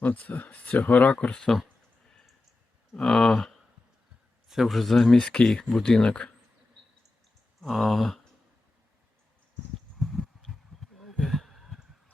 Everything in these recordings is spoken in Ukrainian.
От з цього ракурсу. А, це вже за міський будинок. А,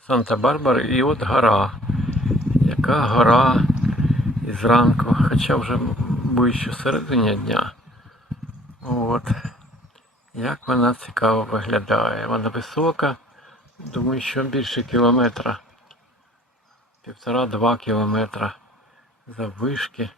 Санта-Барбара і от гора. Яка гора і зранку, хоча вже ближче середині дня. От. Як вона цікаво виглядає. Вона висока, думаю, що більше кілометра. Півтора-два кілометра заввишки.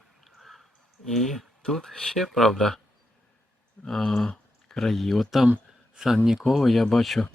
І тут ще, правда, краї. От там Сан Ніколо я бачу,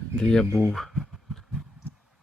де я був.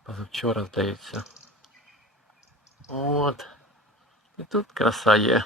Позавчора, здається. От. І тут краса є.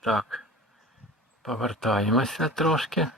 Так. Повертаємося трошки.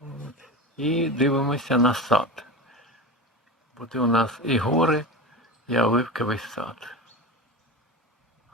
От. І дивимося на сад. Буде у нас і гори, і оливковий сад.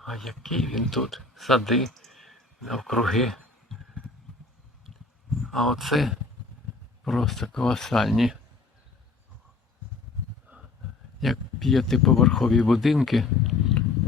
А який він тут? Сади навкруги. А оце просто колосальні. Як п'ятиповерхові будинки,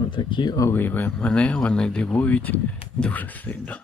отакі оливи. Мене вони дивують дуже сильно.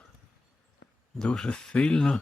Дуже сильно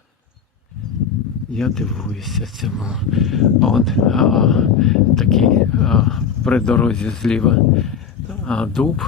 я дивуюся цьому. От а, такий а, при дорозі зліва а, дуб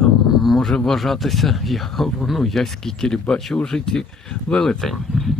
а, може вважатися, я, ну, я скільки бачив у житті, велетень.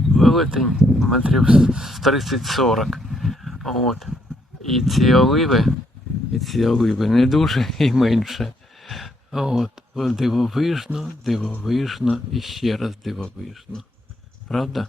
Велетень метрів з 30-40. От. І ці оливи, і ці оливи не дуже і менше. От. Дивовижно, дивовижно і ще раз дивовижно. Правда?